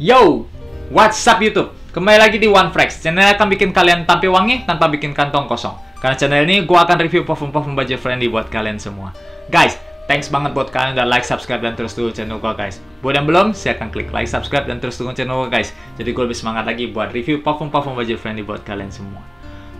Yo, what's up YouTube? Kembali lagi di One Frex. Channel yang akan bikin kalian tampil wangi tanpa bikin kantong kosong. Karena channel ini gue akan review parfum-parfum budget friendly buat kalian semua. Guys, thanks banget buat kalian udah like, subscribe, dan terus dukung channel gue guys. Buat yang belum, silahkan klik like, subscribe, dan terus dukung channel gue guys. Jadi gue lebih semangat lagi buat review parfum-parfum budget friendly buat kalian semua.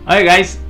Oke guys,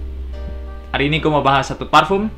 hari ini gue mau bahas satu parfum.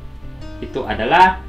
Itu adalah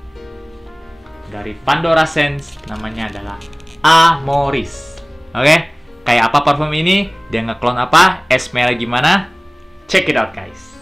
dari Pandora Sense, namanya adalah Amoris. Oke, kayak apa parfum ini? Dia ngeklon apa? Esmera gimana? Check it out guys.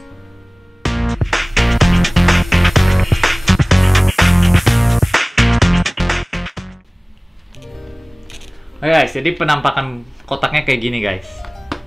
Oke guys, jadi penampakan kotaknya kayak gini guys.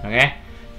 Oke,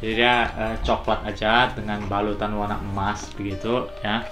jadi dia eh, coklat aja dengan balutan warna emas begitu ya.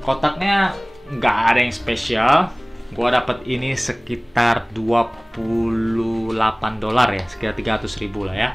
Kotaknya nggak ada yang spesial. Gua dapat ini sekitar 28 dolar ya, sekitar 300 ribu lah ya.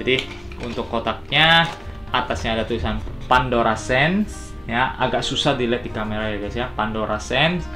Jadi untuk kotaknya atasnya ada tulisan Pandora Sense ya, agak susah dilihat di kamera ya guys ya. Pandora Sense.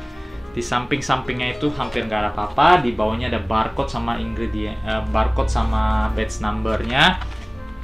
Di samping-sampingnya itu hampir nggak ada apa-apa. Di bawahnya ada barcode sama ingredient eh, barcode sama batch numbernya.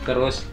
Terus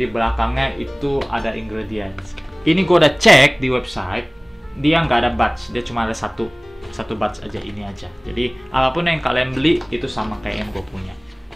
di belakangnya itu ada ingredients. Ini gue udah cek di website dia nggak ada batch dia cuma ada satu satu batch aja ini aja jadi apa pun yang kalian beli itu sama kayak yang gue punya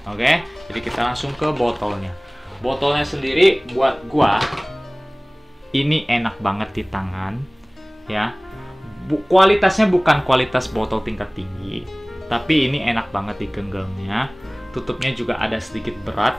oke jadi kita langsung ke botolnya botolnya sendiri buat gua ini enak banget di tangan ya bu, kualitasnya bukan kualitas botol tingkat tinggi, tapi ini enak banget digenggamnya. Tutupnya juga ada sedikit berat,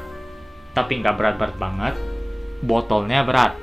tapi nggak berat-berat banget. Botolnya berat,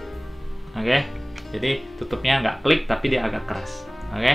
oke? Jadi tutupnya nggak klik, tapi dia agak keras, oke?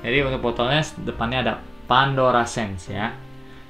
Jadi untuk botolnya depannya ada Pandora Sense ya.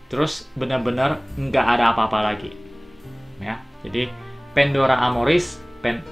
Terus benar-benar nggak ada apa-apa lagi, ya. Jadi Pandora Amoris,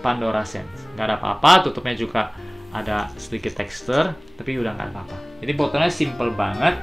Pandora Sense, nggak ada apa-apa. Tutupnya juga ada sedikit tekstur tapi udah nggak apa-apa jadi botolnya simple banget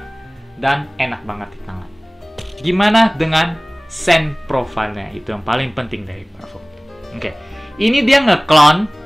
dan enak banget di tangan gimana dengan scent profile-nya itu yang paling penting dari parfum oke ini dia ngeklon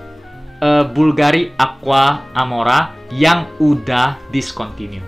uh, Bulgari Aqua Amora yang udah discontinue.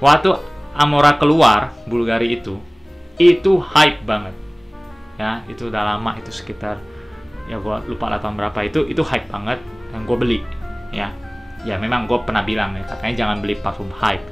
Waktu Amora keluar Bulgari itu itu hype banget. Ya itu udah lama itu sekitar ya gua lupa tahun berapa itu itu hype banget dan gue beli. Ya ya memang gue pernah bilang ya katanya jangan beli parfum hype.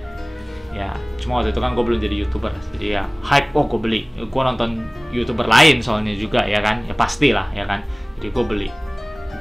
Ya cuma waktu itu kan gue belum jadi youtuber jadi ya hype oh gue beli. Gue nonton youtuber lain soalnya juga ya kan? Ya pastilah ya kan? Jadi gue beli.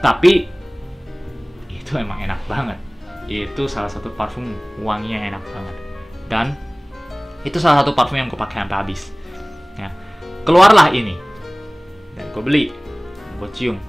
Tapi itu emang enak banget itu salah satu parfum wanginya enak banget dan itu salah satu parfum yang gue pakai sampai habis ya keluarlah ini dan gue beli gue cium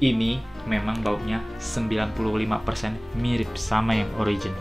ini memang baunya 95% mirip sama yang origin.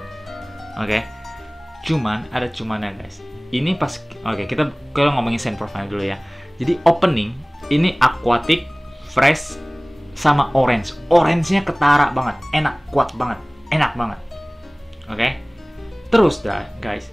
Oke. Okay? Cuman ada cumannya guys. Ini pas oke okay, kita kalau ngomongin scent profile dulu ya. Jadi opening ini aquatic, fresh sama orange. Orange-nya ketara banget, enak, kuat banget, enak banget. Oke. Okay? Terus dah guys.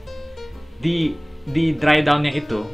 Di di dry down-nya itu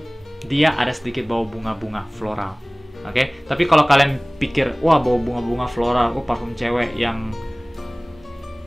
dia ada sedikit bau bunga-bunga floral Oke, okay? tapi kalau kalian pikir wah bau bunga-bunga floral, oh parfum cewek yang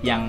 yang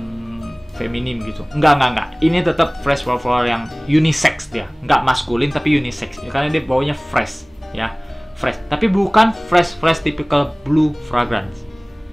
feminim gitu. Enggak, enggak, enggak. Ini tetap fresh flower yang unisex dia. Enggak maskulin tapi unisex. Karena dia baunya fresh, ya. Fresh. Tapi bukan fresh fresh typical blue fragrance.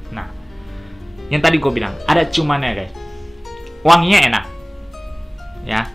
Nah, yang tadi gue bilang ada cumannya guys. Wanginya enak, ya.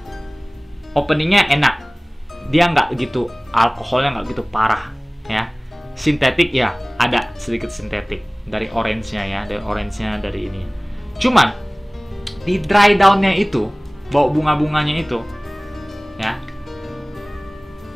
Openingnya enak. Dia nggak gitu alkoholnya nggak gitu parah, ya sintetik ya ada sedikit sintetik dari orange-nya ya dari orange-nya dari ini cuman di dry down-nya itu bau bunga-bunganya itu ya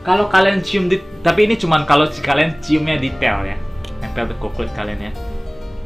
kalau kalian cium di tapi ini cuman kalau kalian ciumnya detail ya. Nempel di kulit kalian ya.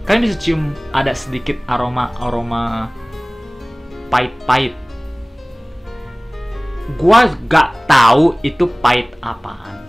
Kalian bisa cium ada sedikit aroma aroma pahit-pahit. Gua gak tahu itu pahit apaan.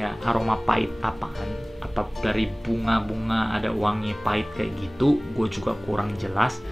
Ya aroma pahit apaan. Apa dari bunga-bunga ada wangi pahit kayak gitu gue juga kurang jelas.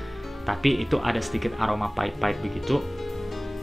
Tapi itu ada sedikit aroma pahit-pahit begitu.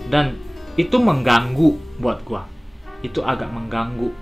Dan itu mengganggu buat gue itu agak mengganggu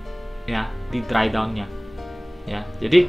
ya di dry downnya. Ya jadi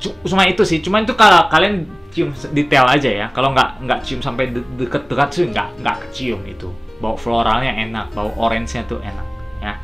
cuma itu sih. Cuma itu kalau kalian cium detail aja ya. Kalau nggak nggak cium sampai de deket-dekat sih nggak nggak kecium itu. Bau floralnya enak bau orange-nya tuh enak ya.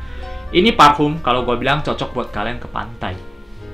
Ini parfum kalau gue bilang cocok buat kalian ke pantai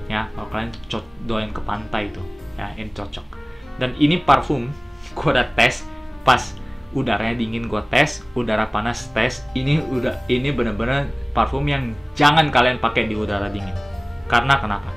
ya. Kalau kalian doain ke pantai tuh ya ini cocok. Dan ini parfum gue udah tes pas udaranya dingin gue tes udara panas tes ini udah ini bener-bener parfum yang jangan kalian pakai di udara dingin. Karena kenapa?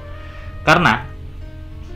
Karena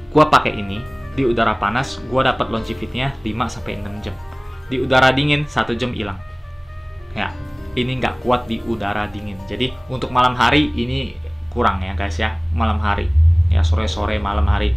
gue pakai ini di udara panas gue dapat longevity-nya 5 sampai 6 jam. Di udara dingin satu jam hilang. Ya ini nggak kuat di udara dingin. Jadi untuk malam hari ini kurang ya guys ya malam hari. Ya sore-sore malam hari.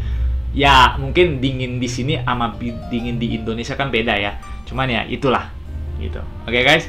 Ya mungkin dingin di sini sama dingin di Indonesia kan beda ya cuman ya itulah gitu. Oke okay, guys.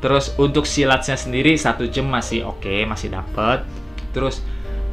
Terus untuk silatnya sendiri satu jam masih oke okay, masih dapet. Terus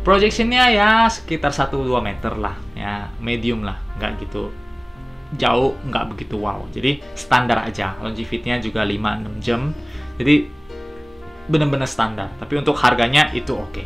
projectionnya ya sekitar 1-2 meter lah ya. Medium lah nggak gitu jauh nggak begitu wow. Jadi standar aja. Longevity-nya juga 5-6 jam. Jadi bener-bener standar. Tapi untuk harganya itu oke. Okay.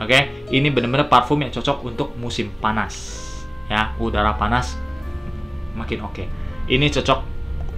oke? Okay? ini bener-bener parfum yang cocok untuk musim panas. Ya udara panas makin oke. Okay. ini cocok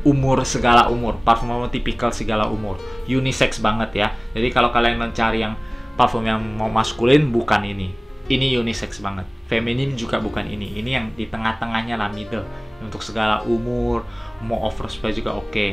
umur segala umur. Parfum tipikal segala umur. Unisex banget ya. Jadi kalau kalian mencari yang parfum yang mau maskulin bukan ini. Ini unisex banget. Feminin juga bukan ini. Ini yang di tengah-tengahnya lah middle. Untuk segala umur mau overspray juga oke okay,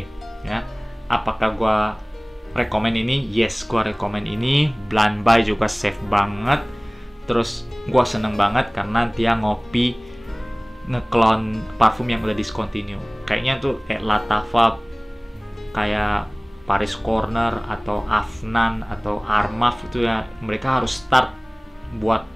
ya. Apakah gua rekomend ini? Yes gua rekomend ini. Blind buy juga safe banget. Terus gua seneng banget karena dia ngopi ngeklon parfum yang udah discontinue kayaknya tuh kayak Latava kayak Paris Corner atau Afnan atau Armaf itu ya mereka harus start buat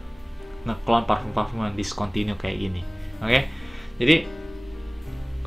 ngeklon parfum-parfum yang discontinue kayak gini oke okay? jadi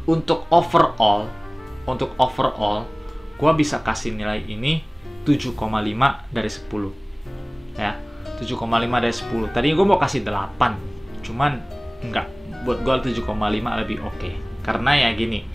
untuk overall untuk overall gua bisa kasih nilai ini 7,5 dari 10 ya 7,5 dari 10 tadi gue mau kasih 8 cuman enggak buat gue 7,5 lebih oke okay. Karena ya gini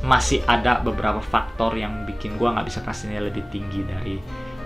masih ada beberapa faktor yang bikin gue nggak bisa kasihnya lebih tinggi dari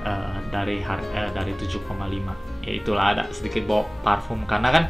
uh, dari uh, dari 7,5 ya itulah ada sedikit bawa parfum karena kan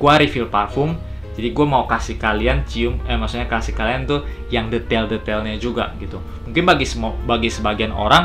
gue review parfum jadi gue mau kasih kalian cium eh maksudnya kasih kalian tuh yang detail-detailnya juga gitu mungkin bagi semua bagi sebagian orang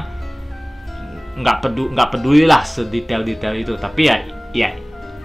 nggak peduli nggak peduli lah sedetail-detail itu tapi ya ya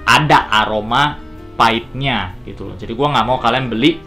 ada aroma pahitnya gitu loh. Jadi gue nggak mau kalian beli.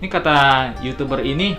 Ini kata youtuber ini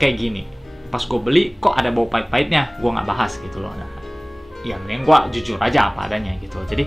kayak gini. Pas gue beli kok ada bau pahit-pahitnya, gue nggak bahas gitu loh. Nah, ya mending gue jujur aja apa adanya gitu. Loh. Jadi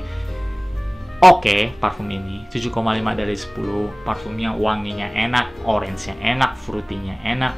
oke okay, parfum ini 7,5 dari 10 parfumnya wanginya enak orange-nya enak fruity-nya enak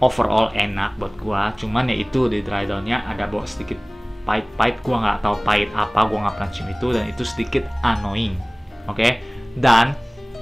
overall enak buat gua cuman ya itu di dry down-nya ada bau sedikit pahit-pahit gue nggak tahu pahit apa gue nggak pernah cium itu dan itu sedikit annoying oke okay? dan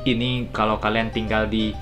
ini kalau kalian tinggal di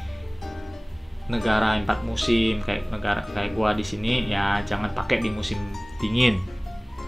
negara empat musim kayak negara kayak gue di sini ya jangan pakai di musim dingin.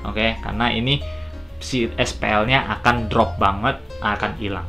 Oke okay? karena ini si SPL-nya akan drop banget akan hilang.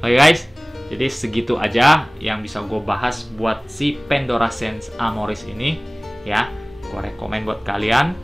Oke okay, guys? Jadi segitu aja yang bisa gue bahas buat si Pandora Sense Amoris ini ya. Gue rekomend buat kalian.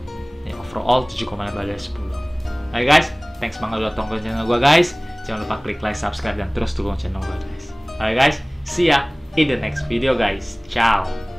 Ya overall 7,5 dari 10 Oke guys, thanks banget udah tonton channel gue guys Jangan lupa klik like, subscribe, dan terus dukung channel gue guys. Oke guys, see ya in the next video guys. Ciao